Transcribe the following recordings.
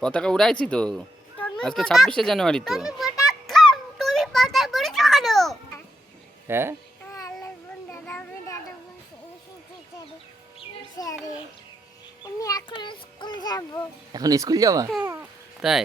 পতাকা উড়াইছি তো। আজকে ছাব্বিশে জানুয়ারি তো। হ্যাঁ? এখন স্কুল যাব। এখন স্কুল যাবা? তাই?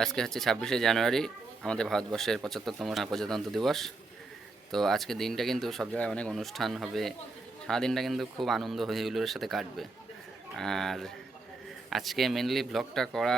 আজকে হচ্ছে ছাব্বিশে জানুয়ারি, আমাদের ভারতবর্ষের পঁচাত্তরতম প্রজাতন্ত্র দিবস। তো আজকে দিনটা কিন্তু সব জায়গায় অনেক অনুষ্ঠান হবে। সারাদিনটা কিন্তু খুব আনন্দ হইহুল্লোড়ের সাথে কাটবে। আর আজকে মেনলি ব্লগটা করা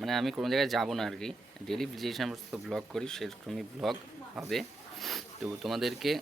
মানে আমি কোনো জায়গায় যাব না আর কি ডেলি যে সমস্ত ব্লগ করি, সেরকমই ব্লগ হবে। তো তোমাদেরকে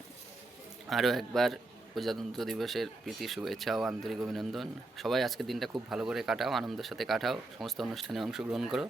আরও একবার প্রজাতন্ত্র দিবসের প্রীতি শুভেচ্ছা ও আন্তরিক অভিনন্দন। সবাই আজকের দিনটা খুব ভালো করে কাটাও আনন্দের সাথে কাটাও সমস্ত অনুষ্ঠানে অংশগ্রহণ করো।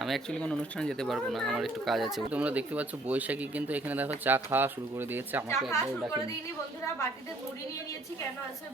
আমি অ্যাকচুয়ালি কোনো অনুষ্ঠানে যেতে পারব না আমার একটু কাজ আছে। তোমরা দেখতে পাচ্ছ বৈশাখী কিন্তু এখানে দেখো চা খাওয়া শুরু করে দিয়েছে আমাকে একবার ডাকেনি। বন্ধুরা বাটিতে মুড়ি নিয়ে নিয়েছি কেন আজকে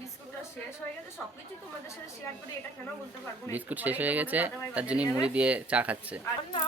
শেষ হয়ে গেছে? সবকিছু তোমাদের সাথে শেয়ার করে এটা কেন বলতে পারব বিস্কুট শেষ হয়ে গেছে তার জন্য মুড়ি দিয়ে চা খাচ্ছে। আর না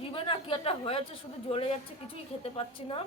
জিভে না কি একটা হয়েছে শুধু জ্বলে যাচ্ছে কিছুই খেতে পাচ্ছি না।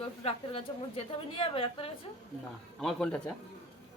তো একটু ডাক্তারের কাছে আমার যেতে হবে নিয়ে যাবে ডাক্তারের কাছে? না আমার কোনটা চা?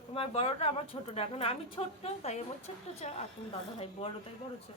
তোমার বড়টা আমার ছোটটা এখন আমি ছোট্ট তাই আমার ছোট্ট চা আর তুমি দাদা ভাই বড় তাই বড় চা।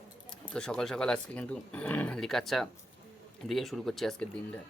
তো সকাল সকাল আজকে কিন্তু লিকার চা দিয়ে শুরু করছি আজকের দিনটা।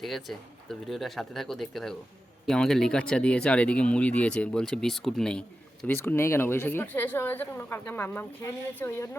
ঠিক আছে? তো ভিডিওটা সাথে থাকো দেখতে থাকো। আমাকে লিকার চা দিয়েছে আর এদিকে মুড়ি দিয়েছে বলছে বিস্কুট নেই। তো বিস্কুট নেই কেন বৈশাখী শেষ হয়ে গেছে, কোনো কালকে মাম্মাম খেয়ে নিয়েছে ওই জন্য।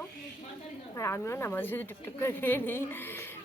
আর আমিও না মাঝে সাঝে টুকটুক করে খেয়ে নিই।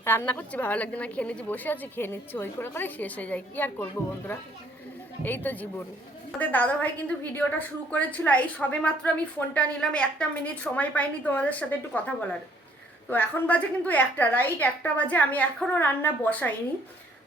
রান্না করছি, ভালো লাগছে না, খেয়ে নিচ্ছি, বসে আছি, খেয়ে নিচ্ছি, ওই করে করে শেষ হয়ে যায়। কি আর করব বন্ধুরা? এই তো জীবন। আমাদের দাদা ভাই কিন্তু ভিডিওটা শুরু করেছিল, এই সবে মাত্র আমি ফোনটা নিলাম, একটা মিনিট সময় পাইনি তোমাদের সাথে একটু কথা বলার। তো এখন বাজে কিন্তু একটা, রাইট? একটা বাজে, আমি এখনও রান্না বসাইনি।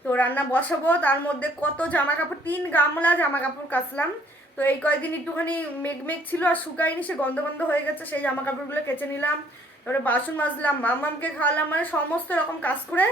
তো রান্না বসাবো, তার মধ্যে কত জামা কাপড় তিন গামলা জামা কাপড় কাচলাম। তো এই কয়েকদিন একটুখানি মেঘ মেঘ ছিল আর শুকায়নি, সে গন্ধ গন্ধ হয়ে গেছে, সেই জামা কাপড়গুলো কেচে নিলাম তারপরে বাসন মাজলাম মামামকে খাওয়ালাম মানে সমস্ত রকম কাজ করে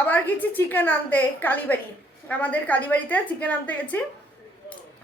আবার গেছি চিকেন আনতে কালীবাড়ি। আমাদের কালীবাড়িতে চিকেন আনতে গেছি,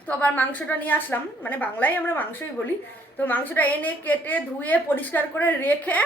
তো আবার মাংসটা নিয়ে আসলাম মানে বাংলায় আমরা মাংসই বলি, তো মাংসটা এনে কেটে ধুয়ে পরিষ্কার করে রেখে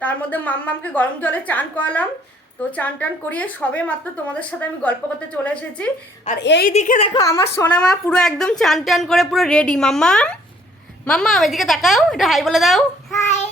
তার মধ্যে মাম্মামকে গরম জলে চান করালাম তো চান টান করিয়ে সবে মাত্র তোমাদের সাথে আমি গল্প করতে চলে এসেছি। আর এই দিকে দেখো আমার সোনামা পুরো একদম চান টান করে পুরো রেডি মাম্মা মাম্মাম এদিকে তাকাও এটা হাই বলে দাও। হাই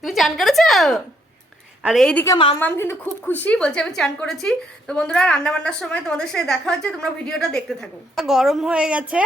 তুমি চান করেছ? আর এইদিকে মাম্মাম কিন্তু খুব খুশি বলছে আমি চান করেছি। তো বন্ধুরা রান্না বান্নার সময় তোমাদের সাথে দেখা হচ্ছে তোমরা ভিডিওটা দেখতে থাকো। গরম হয়ে গেছে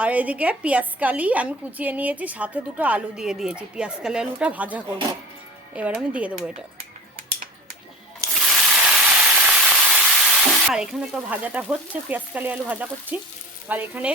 আর এদিকে পেঁয়াজ কালি আমি কুচিয়ে নিয়েছি সাথে দুটো আলু দিয়ে দিয়েছি। পেঁয়াজ কালি আলুটা ভাজা করব। এবার আমি দিয়ে দেবো এটা। আর এখানে তো ভাজাটা হচ্ছে পেঁয়াজ কালি আলু ভাজা করছি। আর এখানে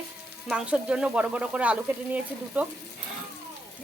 মাংসের জন্য বড় বড় করে আলু কেটে নিয়েছি দুটো।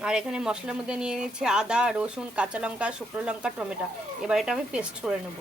আর এখানে মশলার মধ্যে নিয়ে নিয়েছি আদা রসুন কাঁচা লঙ্কা শুকনো লঙ্কা টমেটো। এবার এটা আমি পেস্ট করে নেব।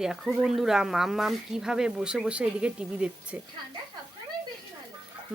দেখো বন্ধুরা মাম মাম কীভাবে বসে বসে এদিকে টিভি দেখছে।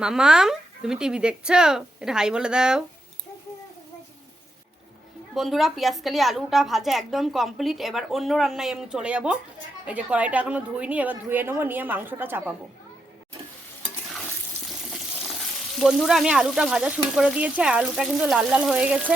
মামাম তুমি টিভি দেখছ? এটা হাই বলে দাও। বন্ধুরা, পেঁয়াজকালি, আলুটা ভাজা একদম কমপ্লিট এবার অন্য রান্নায় আমি চলে যাব। এই যে কড়াইটা এখনও ধুইনি, এবার ধুয়ে নেব, নিয়ে মাংসটা চাপাবো। বন্ধুরা, আমি আলুটা ভাজা শুরু করে দিয়েছি আলুটা কিন্তু লাল লাল হয়ে গেছে।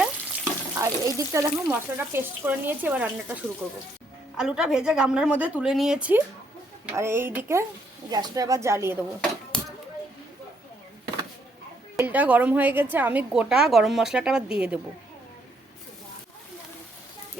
আর এই দিকটা দেখো, মশলাটা পেস্ট করে নিয়েছি, এবার রান্নাটা শুরু করব। আলুটা ভেজে গামলার মধ্যে তুলে নিয়েছি। আর এই দিকে গ্যাসটা এবার জ্বালিয়ে দেবো। তেলটা গরম হয়ে গেছে, আমি গোটা গরম মশলাটা আবার দিয়ে দেবো।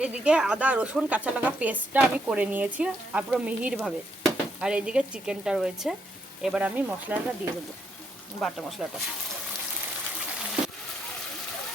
এদিকে আদা, রসুন, কাঁচা লঙ্কা পেস্টটা আমি করে নিয়েছি, আর পুরো মিহিরভাবে। আর এদিকে চিকেনটা রয়েছে। এবার আমি মশলাটা দিয়ে দেবো, বাটা মশলাটা।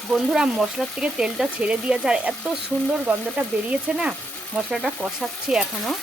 বন্ধুরা, মশলার থেকে তেলটা ছেড়ে দিয়েছে আর এত সুন্দর গন্ধটা বেরিয়েছে না, মশলাটা কষাচ্ছি এখনও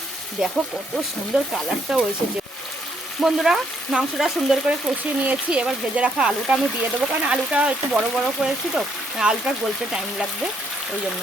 দেখো কত সুন্দর কালারটাও এসেছে। বন্ধুরা, মাংসটা সুন্দর করে কষিয়ে নিয়েছি। এবার ভেজে রাখা আলুটা আমি দিয়ে দেবো, কারণ আলুটা একটু বড় বড় করেছি তো, আলুটা গলতে টাইম লাগবে, ওই জন্য।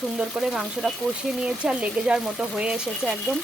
সুন্দর করে মাংসটা কষিয়ে নিয়েছি আর লেগে যাওয়ার মতো হয়ে এসেছে একদম।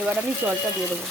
এবার আমি জলটা দিয়ে দেবো।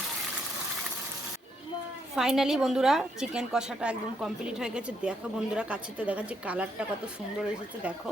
ফাইনালি বন্ধুরা চিকেন কষাটা একদম কমপ্লিট হয়ে গেছে। দেখো বন্ধুরা, কাছে তো দেখাচ্ছি কালারটা কত সুন্দর এসেছে, দেখো।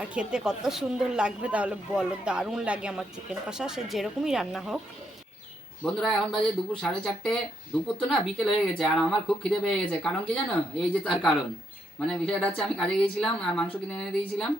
আর খেতে কত সুন্দর লাগবে তাহলে বলো, দারুণ লাগে আমার চিকেন কষা। সে যেরকমই রান্না হোক। বন্ধুরা, এখন বাজে দুপুর সাড়ে চারটে। দুপুর তো না, বিকেল হয়ে গেছে, আর আমার খুব খিদে পেয়ে গেছে। কারণ কি জানো? এই যে তার কারণ। মানে বিষয়টা হচ্ছে আমি কাজে গিয়েছিলাম আর মাংস কিনে এনে দিয়েছিলাম।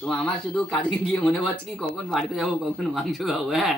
তো আমার শুধু কাজে গিয়ে মনে পড়ছে কি কখন বাড়িতে যাব কখন মাংস খাব হ্যাঁ?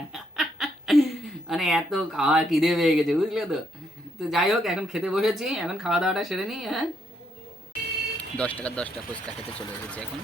মানে এত খাওয়া খিদে পেয়ে গেছে বুঝলে তো? তো যাই হোক এখন খেতে বসেছি এখন খাওয়া দাওয়াটা সেরে নিই হ্যাঁ? দশ টাকার দশটা ফুচকা খেতে চলে এসেছি এখন।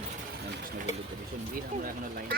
কৃষ্ণপল্লীতে ভীষণ ভিড় আমরা এখনও লাইন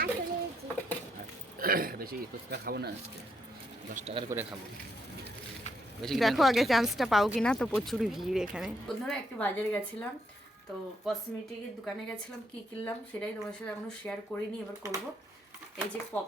বেশি ফুচকা খাব না দশ টাকার করে খাব। দেখো আগে চান্সটা পাও কিনা তো প্রচুর ভিড় এখানে। বন্ধুরা একটু বাজারে গেছিলাম। তো কসমেটিকের দোকানে গেছিলাম, কি কিনলাম সেটাই তোমার সাথে এখনও শেয়ার করিনি, এবার করব। এই যে পপ,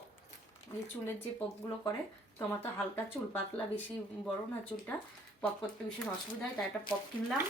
এই চুলের যে পপগুলো করে, তো আমার তো হালকা চুল, পাতলা, বেশি বড় না চুলটা, পপ করতে ভীষণ অসুবিধা হয়, তাই একটা পপ কিনলাম।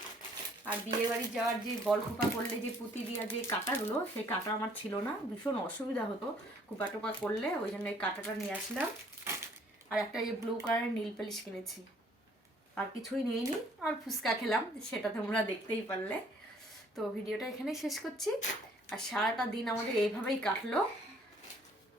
আর বিয়ে বাড়ি যাওয়ার যে বল খোপা করলে, যে পুঁতি দিয়া যে কাঁটাগুলো, সেই কাঁটা আমার ছিল না, ভীষণ অসুবিধা হতো কুপা টোপা করলে, ওই জন্য এই কাঁটাটা নিয়ে আসলাম। আর একটা এই ব্লু কালারের নীল পালিশ কিনেছি। আর কিছুই নেইনি, আর ফুচকা খেলাম, সেটা তোমরা দেখতেই পারলে। তো ভিডিওটা এখানেই শেষ করছি। আর সারাটা দিন আমাদের এইভাবেই কাটলো।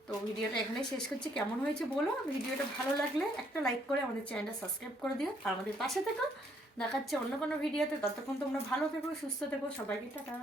তো ভিডিওটা এখানেই শেষ করছি। কেমন হয়েছে বলো? ভিডিওটা ভালো লাগলে একটা লাইক করে আমাদের চ্যানেলটা সাবস্ক্রাইব করে দিও। আর আমাদের পাশে থেকো। দেখাচ্ছে অন্য কোনো ভিডিওতে। ততক্ষণ তোমরা ভালো থেকো, সুস্থ থেকো। সবাইকে টাটা।